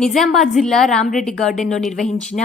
నిజామాబాద్ జిల్లా రామరెడ్డి గార్డెన్లో నిర్వహించిన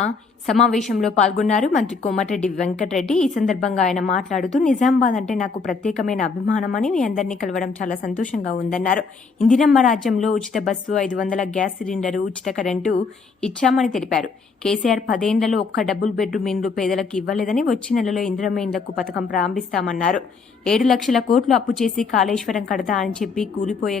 సమావేశంలో పాల్గొన్నారు మంత్రి కోమటిరెడ్డి వెంకటరెడ్డి. ఈ సందర్భంగా ఆయన మాట్లాడుతూ నిజామాబాద్ అంటే నాకు ప్రత్యేకమైన అభిమానమని మీ అందరినీ కలవడం చాలా సంతోషంగా ఉందన్నారు. ఇందిరమ్మ రాజ్యంలో ఉచిత బస్సు ఐదు వందల గ్యాస్ సిలిండరు ఉచిత కరెంటు ఇచ్చామని తెలిపారు. కేసీఆర్ పదేండ్లలో ఒక్క డబుల్ బెడ్రూమ్ ఇండ్లు పేదలకు ఇవ్వలేదని వచ్చే నెలలో ఇందిరమ్మ ఇండ్లకు పథకం ప్రారంభిస్తామన్నారు. ఏడు లక్షల కోట్లు అప్పు చేసి కాళేశ్వరం కడతా అని చెప్పి కూలిపోయే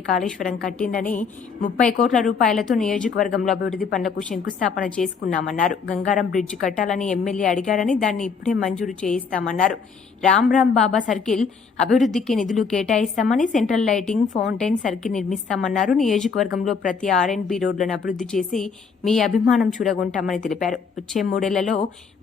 కాళేశ్వరం కట్టిందని ముప్పై కోట్ల రూపాయలతో నియోజకవర్గంలో అభివృద్ధి పనులకు శంకుస్థాపన చేసుకున్నామన్నారు. గంగారం బ్రిడ్జ్ కట్టాలని ఎమ్మెల్యే అడిగారని దాన్ని ఇప్పుడే మంజూరు చేయిస్తామన్నారు. రామ్ రామ్ బాబా సర్కిల్ అభివృద్ధికి నిధులు కేటాయిస్తామని సెంట్రల్ లైటింగ్ ఫౌంటైన్ సర్కిల్ నిర్మిస్తామన్నారు. నియోజకవర్గంలో ప్రతి ఆర్ అండ్ బి రోడ్లను అభివృద్ధి చేసి మీ అభిమానం చూడగొంటామని తెలిపారు. వచ్చే మూడేళ్ళలో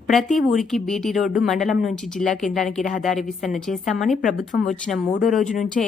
ప్రతి ఊరికి బీటీ రోడ్డు మండలం నుంచి జిల్లా కేంద్రానికి రహదారి విస్తరణ చేస్తామని ప్రభుత్వం వచ్చిన మూడో రోజు నుంచే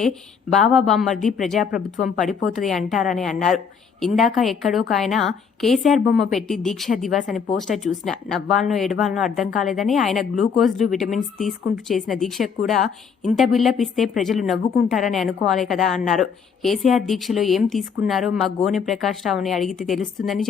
బావా బామ్మర్ది ప్రజాప్రభుత్వం పడిపోతుంది అంటారని అన్నారు. ఇందాక ఎక్కడో ఆయన కేసీఆర్ బొమ్మ పెట్టి దీక్ష దివాస్ అని పోస్టర్ చూసిన. నవ్వాలనో ఎడవాలనో అర్థం కాలేదని ఆయన గ్లూకోజ్లు విటమిన్స్ తీసుకుంటూ చేసిన దీక్షకు కూడా ఇంత బిల్లపిస్తే ఇస్తే ప్రజలు నవ్వుకుంటారని అనుకోవాలి కదా అన్నారు. కేసీఆర్ దీక్షలో ఏం తీసుకున్నారో మా గోనె ప్రకాష్ రావుని అడిగితే తెలుస్తుందని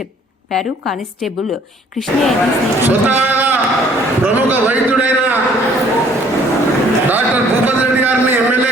చెప్పారు. కానిస్టేబుల్ కృష్ణ ప్రముఖ వైద్యుడైన డాక్టర్ భూపతి రెడ్డి గారిని ఎమ్మెల్యే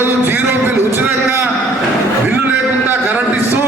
ఈరోజు జీరో బిల్ ఉచితంగా బిల్లు లేకుండా కరెంట్ ఇస్తూ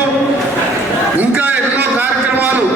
ఇంకా ఎన్నో కార్యక్రమాలు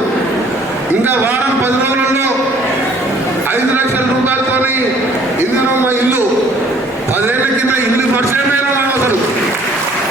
ఇంకా వారం పది రోజులలో ఐదు లక్షల రూపాయలతోని ఇందులో మా ఇల్లు పదేళ్ళ కింద ఇల్లు పరిచయమైన అసలు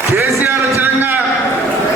కేసీఆర్ వచ్చినంగా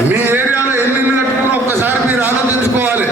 మీ ఏరియాలో ఎన్ని ఇల్లు కట్టుకున్నా ఒక్కసారి మీరు ఆలోచించుకోవాలి.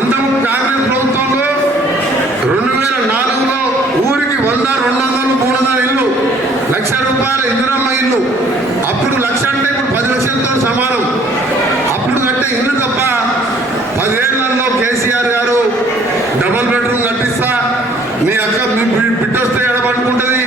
అందరూ కాంగ్రెస్ ప్రభుత్వంలో రెండు వేల నాలుగులో ఊరికి వంద రెండు వందలు లక్ష ఇందిరమ్మ ఇల్లు. అప్పుడు లక్ష అంటే ఇప్పుడు పది లక్షలతో సమానం. అప్పుడు కట్టే ఇల్లు తప్ప పదేళ్ళలో కేసీఆర్ గారు డబుల్ బెడ్రూమ్ కట్టిస్తా మీ అక్క మీ బి- బిడ్డ వస్తే ఎడబడుకుంటుంది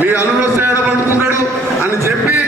మీ అల్లుడు వస్తే ఎడబడుకుంటాడు అని చెప్పి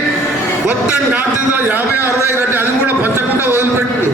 మొత్తం బాధ్యత యాభై అరవై కట్టి అది కూడా పంచకుండా వదిలిపెట్టు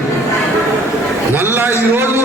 మళ్ళా ఈరోజు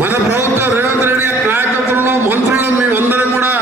మన ప్రభుత్వం రేవంత్ రెడ్డి గారి నాయకత్వంలో మంత్రులు మేమందరం కూడా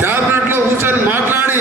క్యాబినెట్లో కూర్చొని మాట్లాడి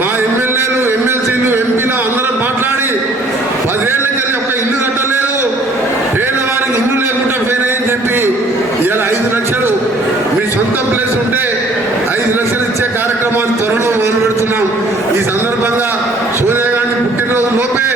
మా ఎమ్మెల్యేలు ఎమ్మెల్సీలు ఎంపీలు అందరం మాట్లాడి పదేళ్ళకి ఒక ఇల్లు కట్టలేదు పేదవారికి ఇల్లు లేకుండా పోయినాయని చెప్పి ఇవాళ ఐదు లక్షలు మీ సొంత ప్లేస్ ఉంటే ఐదు లక్షలు ఇచ్చే కార్యక్రమాన్ని త్వరలో మొదలు పెడుతున్నాం ఈ సందర్భంగా సోనియా గాంధీ పుట్టినరోజు లోపే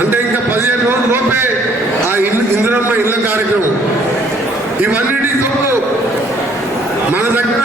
అంటే ఇంకా పదిహేను రోజుల లోపే ఆ ఇల్లు ఇందిరమ్మ ఇళ్ళ కార్యక్రమం ఇవన్నీ కొరకు మన దగ్గర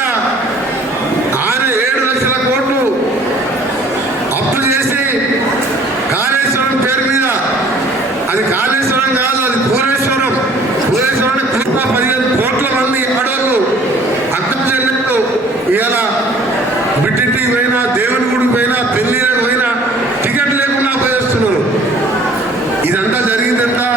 ఆయన ఏడు లక్షల కోట్లు అప్పు చేసి కాళేశ్వరం పేరు మీద. అది కాళేశ్వరం కాదు అది పూరేశ్వరం. పూరేశ్వరం కృష్ణ పదిహేను కోట్ల మంది ఆడవాళ్ళు అర్థం చెల్లెళ్ళు ఇలా బిడ్డింటికి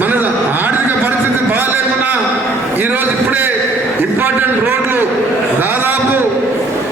మన ఆర్థిక పరిస్థితి బాగాలేకున్నా ఈరోజు ఇప్పుడే ఇంపార్టెంట్ రోడ్లు దాదాపు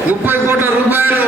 ముప్పై కోట్ల రూపాయలు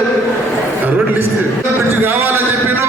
రోడ్లు ఇస్తే కావాలని చెప్పిన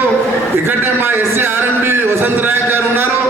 ఇక్కడే మా ఎస్సీ ఆర్ఎండి వసంత్ నాయక్ గారు ఉన్నారు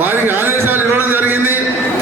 వారికి ఆదేశాలు ఇవ్వడం జరిగింది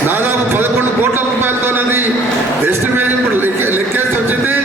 దాదాపు పదకొండు కోట్ల రూపాయలతో అది ఎస్టిమేట్ ఇప్పుడు లెక్క లెక్కేసి వచ్చింది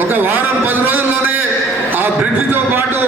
ఒక వారం పది రోజుల్లోనే ఆ బ్రిడ్జితో పాటు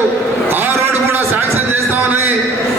ఆ రోడ్డు కూడా శాంక్షన్ చేస్తామని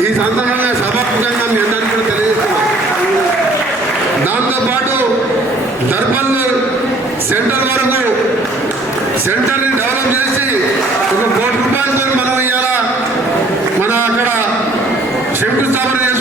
ఈ సందర్భంగా సభాముఖంగా మీ అందరికీ కూడా తెలియజేస్తున్నాను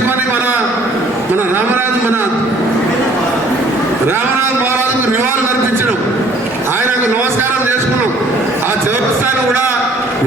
ముస్తాబు మన మన రామరాజు మన రామనాథ్ మహారాజుకు నివాళులు అర్పించడం. ఆయనకు నమస్కారం చేసుకున్నాం. ఆ చౌరస్తాను కూడా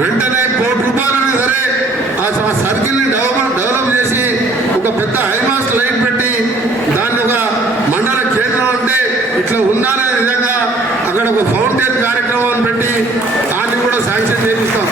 వెంటనే కోటి రూపాయలైనా సరే ఆ సర్కిల్ని డెవలప్ డెవలప్ చేసి ఒక పెద్ద హైమా లైట్ పెట్టి దాన్ని ఒక మండల కేంద్రం అంటే ఇట్లా ఉందనే విధంగా అక్కడ ఒక ఫౌంటైన్ కార్యక్రమం పెట్టి దాన్ని కూడా శాంక్షన్ చేపిస్తాం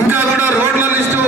ఇంకా కూడా రోడ్ల లిస్టు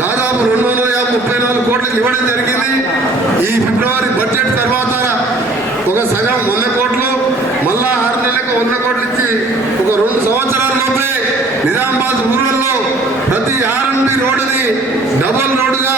దాదాపు రెండు వందల యాభై ముప్పై నాలుగు కోట్లకు ఇవ్వడం జరిగింది. ఈ ఫిబ్రవరి బడ్జెట్ తర్వాత ఒక సగం వంద కోట్లు మళ్ళా ఆరు నెలలకు వంద కోట్లు ఇచ్చి ఒక రెండు సంవత్సరాల లోపే నిజామాబాద్ ఊర్లలో ప్రతి ఆర్ఎండి రోడ్డుని డబుల్ రోడ్డుగా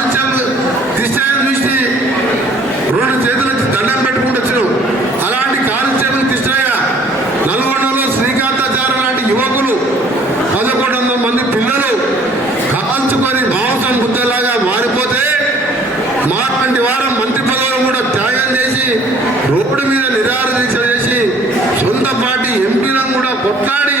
కొట్లాడి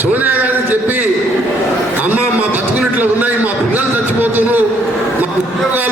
సోనియా గారిని చెప్పి అమ్మ మా బతుకులు ఇట్లా ఉన్నాయి మా పిల్లలు చచ్చిపోతున్నారు మా ఉద్యోగాలు